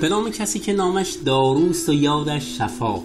به نام کسی که نامش داروست و یادش شفا.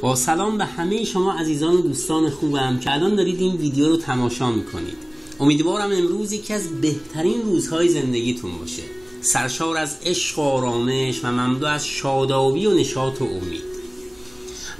با سلام به همه شما عزیزان و دوستان خوبم که الان دارید این ویدیو رو تماشا می‌کنید. امیدوارم امروز یکی از بهترین روزهای زندگیتون باشه. سرشار از عشق و آرامش و مملو از شادابی و نشاط و امید.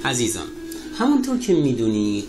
عزیزان همونطور که می‌دونید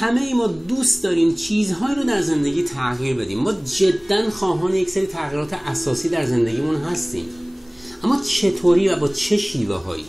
همه ما دوست داریم چیزهایی رو در زندگی تغییر بدیم. ما جدا خواهان یک سری تغییرات اساسی در زندگیمون هستیم. اما چطوری و با چه شیوه هایی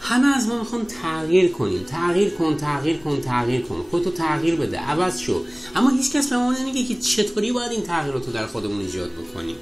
همه از ما می‌خوان تغییر کنیم. تغییر کن تغییر کن تغییر کن. خودتو تغییر بده. عوض شو. اما هیچ کس به ما نمیگه که چطوری باید این تغییرات رو در خودمون ایجاد بکنیم.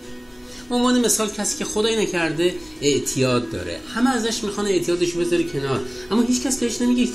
به عنوان مثال کسی که خدای نکرده اعتیاد داره. همه ازش می‌خوان اعتیادش بذاره کنار. اما هیچ کس بهش نمیگه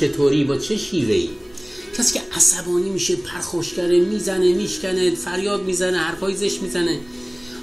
چطوری با چه شیوهی کسی که عصبانی میشه پرخوشگره می‌زنه میشکنه فریاد می‌زنه حرفای زش می‌زنه.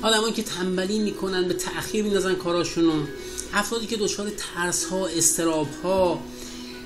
آدمایی که تنبلی می‌کنن به تأخیر میندازن کاراشونو. افرادی که دچار ترس ها استراب ها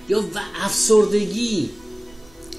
یا و افسردگی.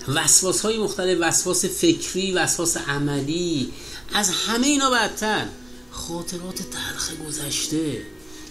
وسواس های مختلف وسواس فکری وسواس عملی. از همه اینا بدتر. خاطرات تلخ گذشته.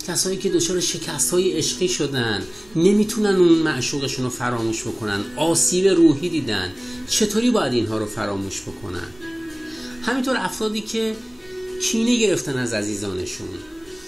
کسایی که دچار شکست های عشقی شدن نمی‌تونن اون معشوقشون رو فراموش بکنن آسیب روحی دیدن چطوری باید اینها رو فراموش بکنن؟ همینطور افرادی که کینه گرفتن از عزیزانشون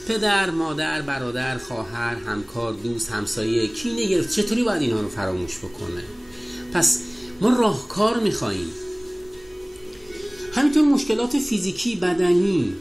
پدر، مادر، برادر، خواهر، همکار، دوست، همسایه کینه گرفت چطوری باید اینها رو فراموش بکنه؟ پس ما راهکار میخواییم. همینطور مشکلات فیزیکی بدنی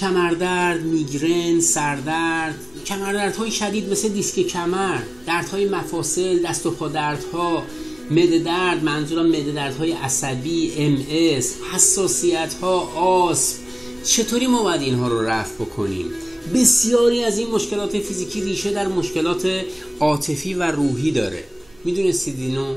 کمردرد، میگرن، سردرد. کمردردهای شدید مثل دیسک کمر دردهای مفاصل، دست و پا دردها مده درد منظورم مده دردهای عصبی ام اس حساسیت ها آسم. چطوری ما باید اینها رو رفع بکنیم؟ بسیاری از این مشکلات فیزیکی ریشه در مشکلات عاطفی و روحی داره. می‌دونستید اینو؟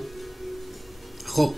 خب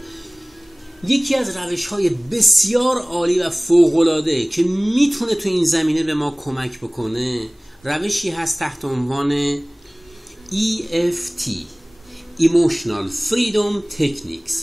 یکی از روش های بسیار عالی و فوقلاده که می‌تونه تو این زمینه به ما کمک بکنه روشی هست تحت عنوان EFT Emotional Freedom Techniques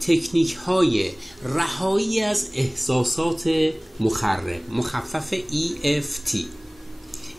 تکنیک های رهایی از احساسات مخرب مخفف EFT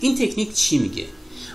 این تکنیک چی میگه؟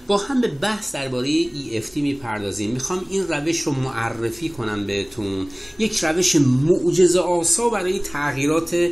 با هم به بحث درباره EFT می‌پردازیم. می‌خوام این روش رو معرفی کنم بهتون. یک روش معجزه آسا برای تغییرات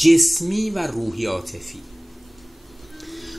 جسمی و روحی عاطفی.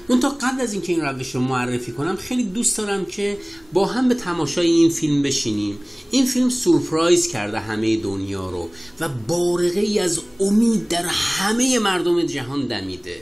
اون تا قبل از اینکه این روش رو معرفی کنم خیلی دوست دارم که با هم به تماشای این فیلم بشینیم. این فیلم سورپرایز کرده همه دنیا رو و بارقه ای از امید در همه مردم جهان دمیده.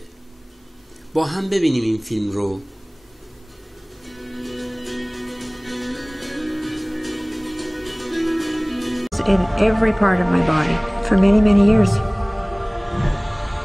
با هم ببینیم این فیلم رو. In every part of my body for many, many years.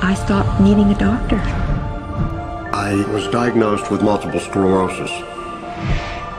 I stopped needing a doctor. I was diagnosed with multiple sclerosis.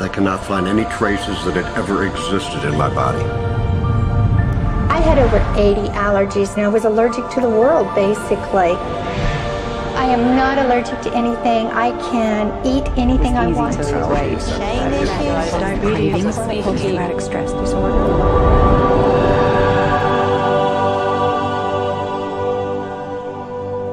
I cannot find any traces that it ever existed in my body. I had over 80 allergies and I was allergic to the world basically. I am not allergic to anything. I can eat anything I want to. Shame issues. Cravings, post-traumatic stress disorder.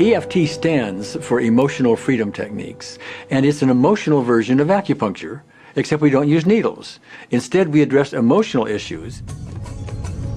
EFT stands for Emotional Freedom Techniques, and it's an emotional version of acupuncture, except we don't use needles. Instead, we address emotional issues.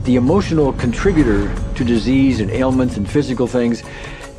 The emotional contributor to disease and ailments and physical things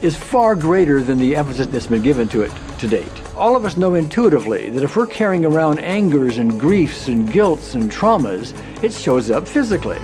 is far greater than the emphasis that's been given to it to date. All of us know intuitively that if we're carrying around angers and griefs and guilts and traumas, it shows up physically.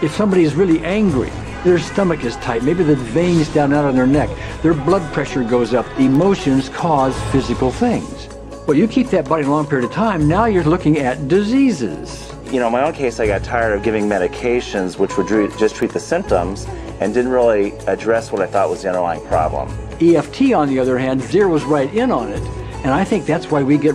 If somebody is really angry, their stomach is tight, maybe the veins down out on their neck, their blood pressure goes up. Emotions cause physical things. Well, you keep that body a long period of time, now you're looking at diseases. You know, in my own case, I got tired of giving medications which would just treat the symptoms and didn't really address what I thought was the underlying problem. EFT, on the other hand, zeroes right in on it, and I think that's why we get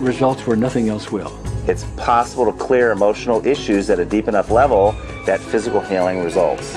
results where nothing else will. It's possible to clear emotional issues at a deep enough level that physical healing results.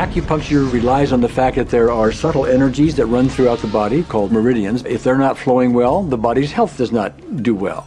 Acupuncture relies on the fact that there are subtle energies that run throughout the body called meridians. If they're not flowing well, the body's health does not do well.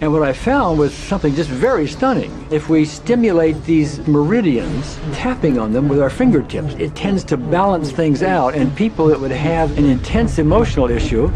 And what I found was something just very stunning. If we stimulate these meridians, tapping on them with our fingertips, it tends to balance things out. And people that would have an intense emotional issue,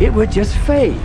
it would just fade.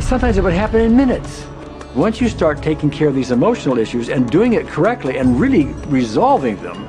Sometimes it would happen in minutes. Once you start taking care of these emotional issues and doing it correctly and really resolving them,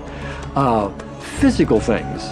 uh, physical things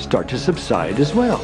start to subside as well.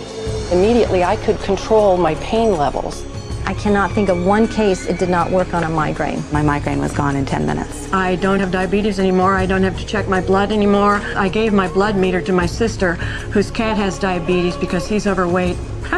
Immediately, I could control my pain levels. I cannot think of one case it did not work on a migraine. My migraine was gone in 10 minutes. I don't have diabetes anymore. I don't have to check my blood anymore. I gave my blood meter to my sister, whose cat has diabetes because he's overweight.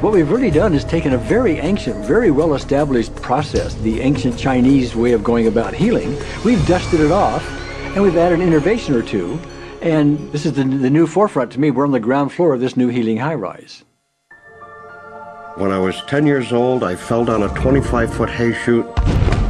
what we've really done is taken a very ancient, very well established process, the ancient Chinese way of going about healing. We've dusted it off and we've added an innovation or two. And this is the, the new forefront to me. We're on the ground floor of this new healing high rise. When I was 10 years old, I fell down a 25 foot hay chute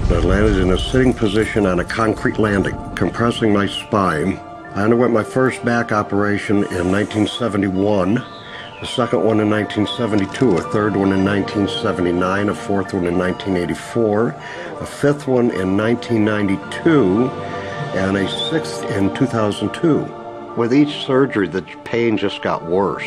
I landed in a sitting position on a concrete landing, compressing my spine. I underwent my first back operation in 1971, a second one in 1972, a third one in 1979, a fourth one in 1984, a fifth one in 1992, and a sixth in 2002. With each surgery, the pain just got worse.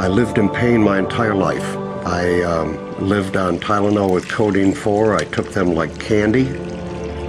I lived in pain my entire life. I um, lived on Tylenol with codeine 4. I took them like candy.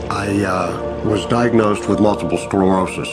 I uh, was diagnosed with multiple sclerosis,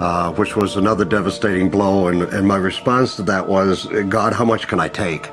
uh, which was another devastating blow. And, and my response to that was, God, how much can I take?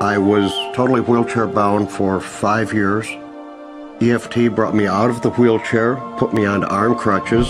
I was totally wheelchair bound for five years. EFT brought me out of the wheelchair, put me on arm crutches,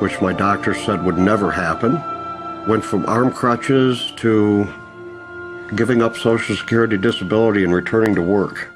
which my doctor said would never happen. Went from arm crutches to giving up Social Security disability and returning to work.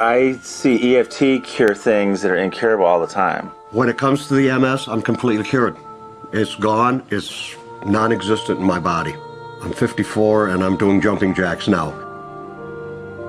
I see EFT cure things that are incurable all the time. When it comes to the MS, I'm completely cured. It's gone, it's non existent in my body. I'm 54 and I'm doing jumping jacks now.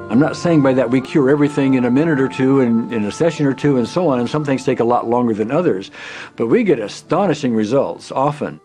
I'm not saying by that we cure everything in a minute or two and in a session or two and so on, and some things take a lot longer than others, but we get astonishing results often.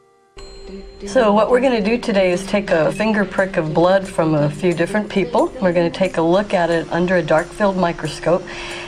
So what we're going to do today is take a finger prick of blood from a few different people. We're going to take a look at it under a dark field microscope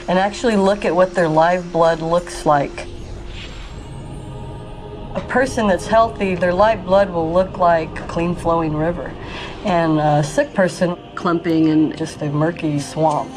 and actually look at what their live blood looks like. A person that's healthy, their light blood will look like a clean flowing river. And a sick person, clumping in just a murky swamp.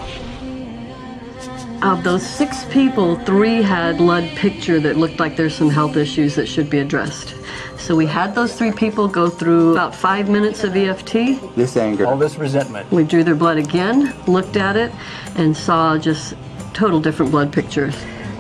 Of those six people, three had blood picture that looked like there's some health issues that should be addressed. So we had those three people go through about five minutes of EFT. This anger. All this resentment. We drew their blood again, looked at it, and saw just total different blood pictures.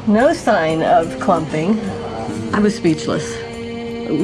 No sign of clumping. I was speechless.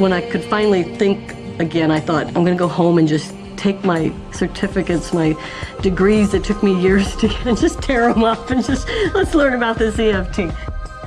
When I could finally think again, I thought, I'm going to go home and just take my certificates, my degrees that took me years to get, and just tear them up and just let's learn about this EFT.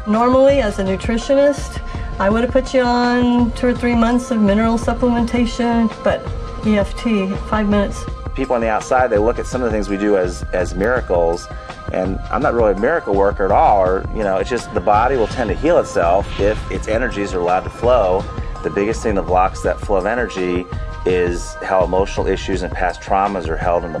Normally, as a nutritionist, I would have put you on two or three months of mineral supplementation, but EFT, five minutes. People on the outside, they look at some of the things we do as, as miracles, and I'm not really a miracle worker at all, or, you know, it's just the body will tend to heal itself if its energies are allowed to flow. The biggest thing that blocks that flow of energy is how emotional issues and past traumas are held in the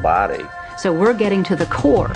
body. So we're getting to the core.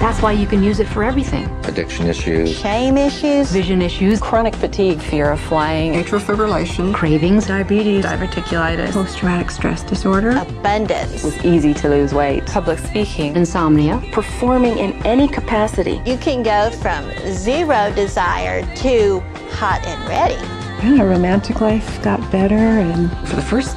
That's why you can use it for everything. Addiction issues. Shame issues. Vision issues. Chronic fatigue. Fear of flying. Atrial fibrillation. Cravings. Diabetes. Diverticulitis. Post-traumatic stress disorder. Abundance. It's easy to lose weight. Public speaking. Insomnia. Performing in any capacity. You can go from zero desire to hot and ready. My romantic life got better and for the first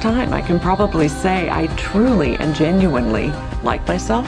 time I can probably say I truly and genuinely like myself,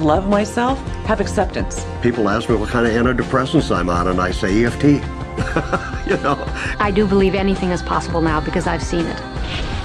love myself, have acceptance. People ask me what kind of antidepressants I'm on, and I say EFT. you know. I do believe anything is possible now because I've seen it.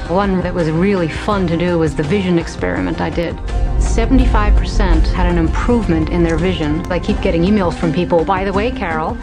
One that was really fun to do was the vision experiment I did. 75% had an improvement in their vision. I keep getting emails from people, by the way, Carol,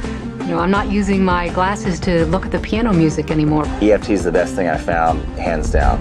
you know, I'm not using my glasses to look at the piano music anymore. EFT is the best thing I found, hands down.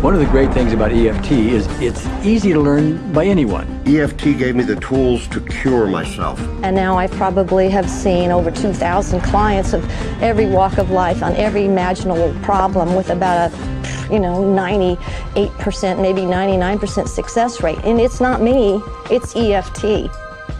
One of the great things about EFT is it's easy to learn by anyone. EFT gave me the tools to cure myself. And now I probably have seen over 2,000 clients of every walk of life on every imaginable problem with about a you know, 98%, maybe 99% success rate. And it's not me, it's EFT.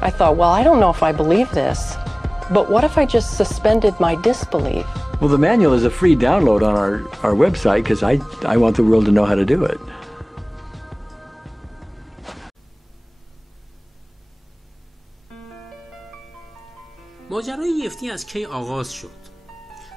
I thought, well, I don't know if I believe this, but what if I just suspended my disbelief? Well, the manual is a free download on our, our website because I, I want the world to know how to do it. ماجرای یفتی از کی آغاز شد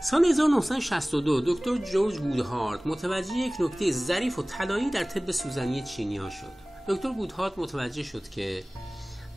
سال 1962 دکتر جورج گودهارد متوجه یک نکته ظریف و طلایی در طب سوزنی چینیا شد دکتر گودهارد متوجه شد که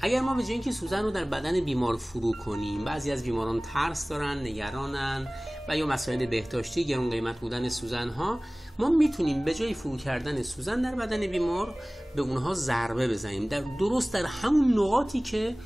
اگر ما به جای اینکه سوزن رو در بدن بیمار فرو کنیم بعضی از بیماران ترس دارن نگرانن و یا مسائل بهداشتی گرون قیمت بودن سوزن ها ما می‌تونیم به جای فرو کردن سوزن در بدن بیمار به اونها ضربه بزنیم. در درست در همون نقاطی که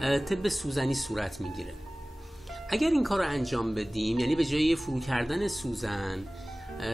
طب سوزنی صورت می‌گیره. اگر این کار رو انجام بدیم یعنی به جای فرو کردن سوزن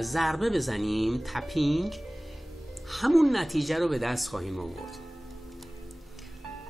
ضربه بزنیم تپینگ همون نتیجه رو به دست خواهیم آورد.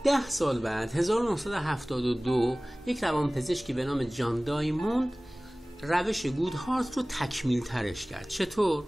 ده سال بعد 1972 یک روانپزشکی به نام جان دایموند روش گودهارت رو تکمیل ترش کرد. چطور؟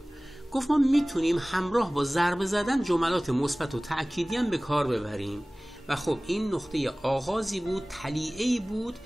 گفت ما می‌تونیم همراه با ضربه زدن جملات مثبت و تأکیدی هم به کار ببریم. و خب این نقطه آغازی بود تلیعه بود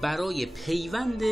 برای پیوند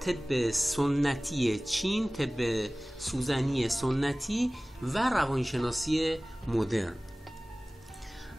طب سنتی چین طب سوزنی سنتی و روانشناسی مدرن.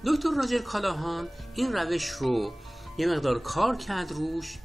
دکتر راجر کالاهان این روش رو یه مقدار کار کرد روش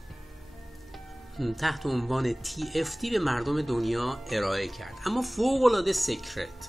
تحت عنوان TFT به مردم دنیا ارائه کرد. اما فوق العاده سکرت.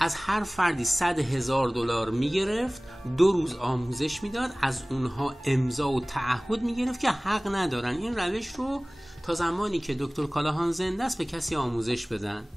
از هر فردی صد هزار دلار می‌گرفت دو روز آموزش می‌داد از اونها امضا و تعهد می‌گرفت که حق ندارن. این روش رو تا زمانی که دکتر کالاهان زنده است به کسی آموزش بدن.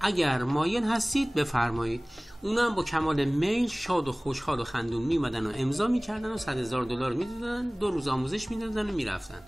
اگر مایل هستید بفرمایید. اونا هم با کمال میل شاد و خوشحال و خندون میمدن و امضا می‌کردن و صد هزار دلار می‌دادن. دو روز آموزش می‌دادن و می‌رفتن.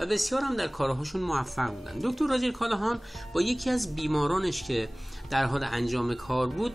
و بسیار هم در کارهاشون موفق بودن. دکتر راجر کالاهان با یکی از بیمارانش که در حال انجام کار بود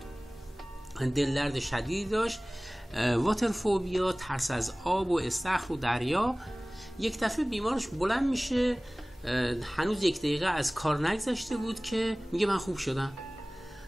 دل درد شدید داشت واترفوبیا ترس از آب و استخر و دریا. یک دفعه بیمارش بلند میشه. هنوز یک دقیقه از کار نگذشته بود که میگه من خوب شدم.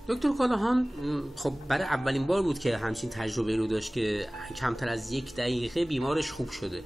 دکتر کالاهان خب برای اولین بار بود که همچین تجربه رو داشت که کمتر از یک دقیقه بیمارش خوب شده.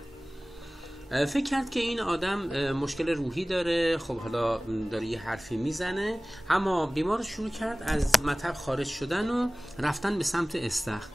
فکر کرد که این آدم مشکل روحی داره خب حالا داره یه حرفی می‌زنه اما بیمار شروع کرد از مطب خارج شدن و رفتن به سمت استخر.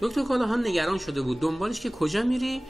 دکتر کالاهان نگران شده بود. دنبالش که کجا میری؟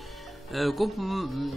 گفت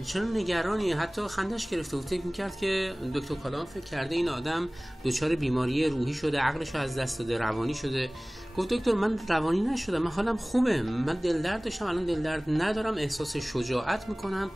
چرا نگرانی؟ حتی خندش گرفته بود. فکر می‌کرد که دکتر کالان فکر کرده این آدم دچار بیماری روحی شده عقلش از دست داده روانی شده. گفت دکتر من روانی نشدم من حالم خوبه. من دل درد داشتم الان دل درد ندارم احساس شجاعت می‌کنم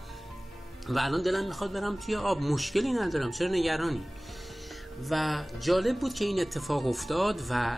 و الان دلم می‌خواد برم توی آب. مشکلی ندارم چرا نگرانی؟ و جالب بود که این اتفاق افتاد و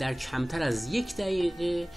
در کمتر از یک دقیقه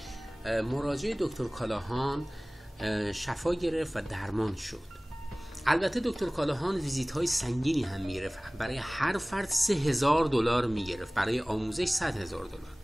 مراجعه دکتر کالاهان شفا گرفت و درمان شد. البته دکتر کالاهان ویزیت های سنگینی هم می‌گرفت. برای هر فرد سه هزار دلار می‌گرفت. برای آموزش صد هزار دلار.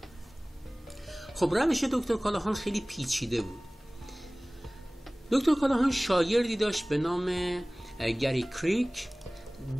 خب روش دکتر کالاهان خیلی پیچیده بود. دکتر کالاهان شاگردی داشت به نام گری کریک.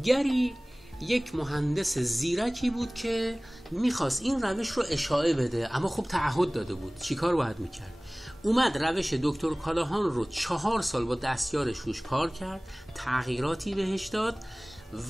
گری یک مهندس زیرکی بود که می‌خواست این روش رو اشاعه بده اما خب تعهد داده بود. چیکار باید می‌کرد؟ اومد روش دکتر کالاهان رو چهار سال با دستیارش روش کار کرد تغییراتی بهش داد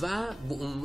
و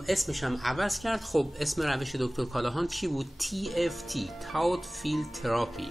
اسمش هم عوض کرد. خب اسم روش دکتر کالاهان چی بود؟ TFT Thought Field Therapy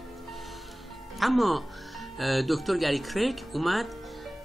اما دکتر گری کریگ اومد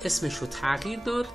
اسمش رو تغییر داد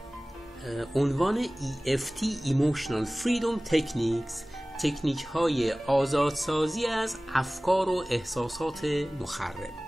عنوان EFT Emotional Freedom Techniques تکنیک های آزادسازی از افکار و احساسات مخرب.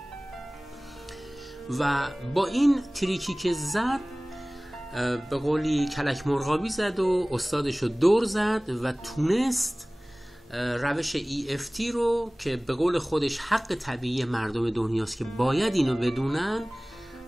و با این تریکی که زد به قولی کلک مرغابی زد و استادش رو دور زد و تونست روش EFT رو که به قول خودش حق طبیعی مردم دنیاست که باید اینو بدونن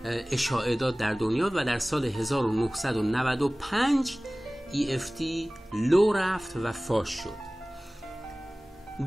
اشاعه داد در دنیا و در سال 1995 EFT لو رفت و فاش شد.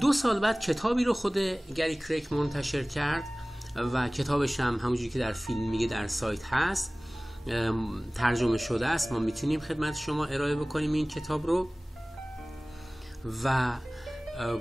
دو سال بعد کتابی رو خود گری کریک منتشر کرد و کتابش هم همونجوری که در فیلم میگه در سایت هست ترجمه شده است. ما می‌تونیم خدمت شما ارائه بکنیم این کتاب رو. و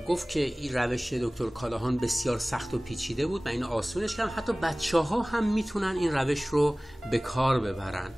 گفت که این روش دکتر کالاهان بسیار سخت و پیچیده بود من اینو آسونش کردم حتی بچه ها هم می‌تونن این روش رو به کار ببرن.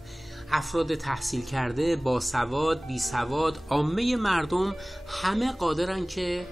افراد تحصیل کرده با سواد بی سواد عامه مردم همه قادرن که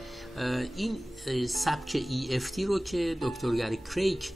این سبک EFT رو که دکتر گری کریک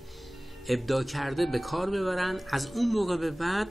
ابداع کرده به کار ببرن. از اون موقع به بعد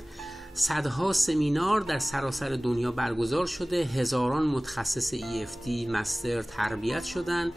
صدها سمینار در سراسر دنیا برگزار شده هزاران متخصص EFT مستر تربیت شدن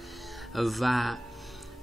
و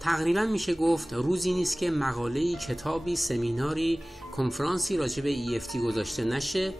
تقریبا میشه گفت روزی نیست که مقاله کتابی سمیناری کنفرانسی راجع به EFT گذاشته نشه.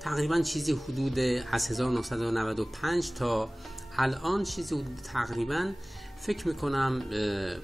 تقریبا چیزی حدود از 1995 تا الان چیزی حدود تقریبا فکر می‌کنم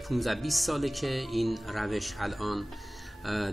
15 20 ساله که این روش الان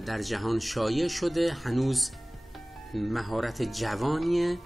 در جهان شایع شده هنوز مهارت جوانیه.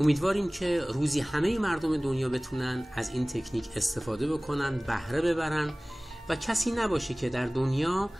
امیدواریم که روزی همه مردم دنیا بتونن از این تکنیک استفاده بکنن بهره ببرن و کسی نباشه که در دنیا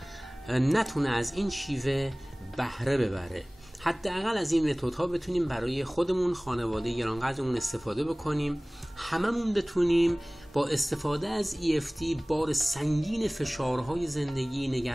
نتونه از این شیوه بهره ببره. حداقل از این متد ها بتونیم برای خودمون خانواده گرانقدرمون استفاده بکنیم هممون بتونیم با استفاده از EFT بار سنگین فشارهای زندگی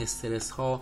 استرس ها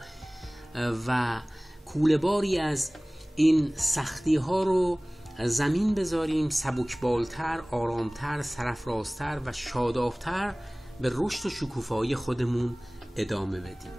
و کولباری از این سختی ها رو زمین بذاریم سبکبالتر آرامتر سرفرازتر و شادابتر به رشد و شکوفایی خودمون ادامه بدیم.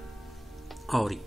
آری.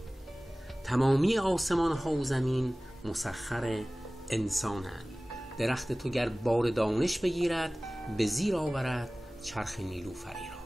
تمامی آسمان ها و زمین مسخر انسانند. درخت تو گر بار دانش بگیرد به زیر آورد چرخ نیلوفری را.